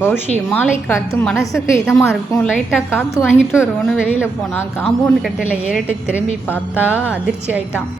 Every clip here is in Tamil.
பௌஷி மாலை காற்று மனசுக்கு இதமாக இருக்கும். லைட்டாக காற்று வாங்கிட்டு வருவோன்னு வெளியில் போனால் காம்பவுண்ட் கட்டையில் ஏறிட்டு திரும்பி பார்த்தா அதிர்ச்சி ஆயிட்டான்.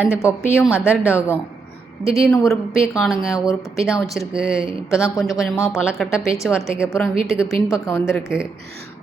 அந்த பப்பியும் மதர் டாகும். திடீர்னு ஒரு பப்பியை காணுங்க. ஒரு பப்பி தான் வச்சுருக்கு. இப்போ தான் கொஞ்சம் கொஞ்சமாக பல கட்ட பேச்சுவார்த்தைக்கு அப்புறம் வீட்டுக்கு பின்பக்கம் வந்திருக்கு.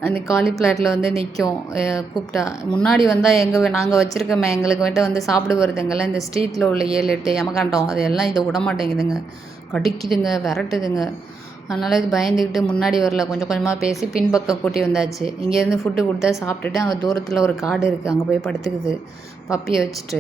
அந்த காலிஃப்ளவரில் வந்து நிற்கும் கூப்பிட்டா முன்னாடி வந்தால் எங்கள் நாங்கள் வச்சுருக்கோமே. எங்களுக்கு வந்துட்டு வந்து சாப்பிடு வருதுங்கள்ல இந்த ஸ்ட்ரீட்டில் உள்ள ஏழு எட்டு எமகாண்டம் அது எல்லாம் இதை விட மாட்டேங்குதுங்க. கடிக்குதுங்க விரட்டுதுங்க. அதனால் இது பயந்துக்கிட்டு முன்னாடி வரல. கொஞ்சம் கொஞ்சமாக பேசி பின்பக்கம் கூட்டி வந்தாச்சு. இங்கேருந்து ஃபுட்டு கொடுத்தா சாப்பிட்டுட்டு அங்கே தூரத்தில் ஒரு காடு இருக்குது அங்கே போய் படுத்துக்குது. பப்பியை வச்சுட்டு.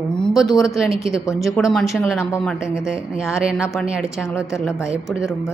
ரொம்ப தூரத்தில் நிற்கிது கொஞ்சம் கூட மனுஷங்களை நம்ப மாட்டேங்குது. யார் என்ன பண்ணி அடித்தாங்களோ தெரில பயப்படுது ரொம்ப.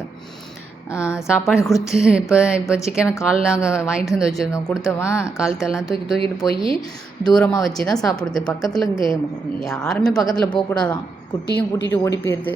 சாப்பாடு கொடுத்து இப்போ இப்போ சிக்கனை காலில் அங்கே வாங்கிட்டு வந்து வச்சுருந்தோம். கொடுத்தவன் காலத்தெல்லாம் தூக்கி தூக்கிட்டு போய் தூரமாக வச்சு தான் சாப்பிடுது. பக்கத்தில் இங்கே யாருமே பக்கத்தில் போகக்கூடாதான் குட்டியும் கூட்டிகிட்டு ஓடி போயிடுது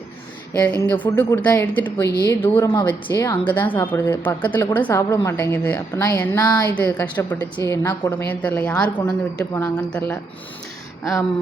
இங்கே ஃபுட்டு கொடுத்தா எடுத்துகிட்டு போய் தூரமாக வச்சு அங்கே தான் சாப்பிடுது. பக்கத்தில் கூட சாப்பிட மாட்டேங்குது. அப்போனா என்ன இது கஷ்டப்பட்டுச்சு? என்ன கொடுமையும் தெரில யார் கொண்டு வந்து விட்டு போனாங்கன்னு தெரில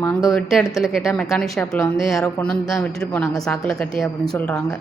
அங்கே விட்ட இடத்துல கேட்டால் மெக்கானிக் ஷாப்பில் வந்து யாரோ கொண்டு வந்து தான் விட்டுட்டு போனாங்க. சாக்கில் கட்டி அப்படின்னு சொல்கிறாங்க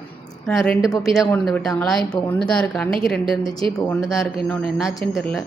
நான் ரெண்டு பப்பி தான் கொண்டு வந்து விட்டாங்களா? இப்போ ஒன்று தான் இருக்குது அன்னைக்கு ரெண்டு இருந்துச்சு. இப்போ ஒன்று தான் இருக்குது இன்னொன்று என்னாச்சுன்னு தெரில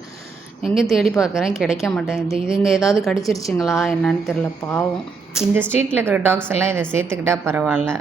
எங்கேயும் தேடி பார்க்குறேன் கிடைக்க மாட்டேங்குது இதுங்க ஏதாவது கடிச்சிருச்சிங்களா? என்னன்னு தெரில பாவம். இந்த ஸ்ட்ரீட்டில் இருக்கிற டாக்ஸ் எல்லாம் இதை சேர்த்துக்கிட்டா பரவாயில்ல.